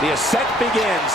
The ascent begins.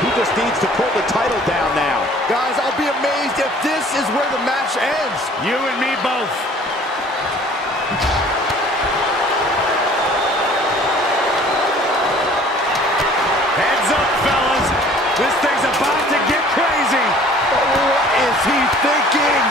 He just needs to pull the title down now. Guys, I'll be amazed if this is where the match ends. You and me both. Heads up, fellas. This thing's about to get crazy. What is he thinking?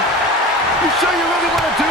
You sure you really want to do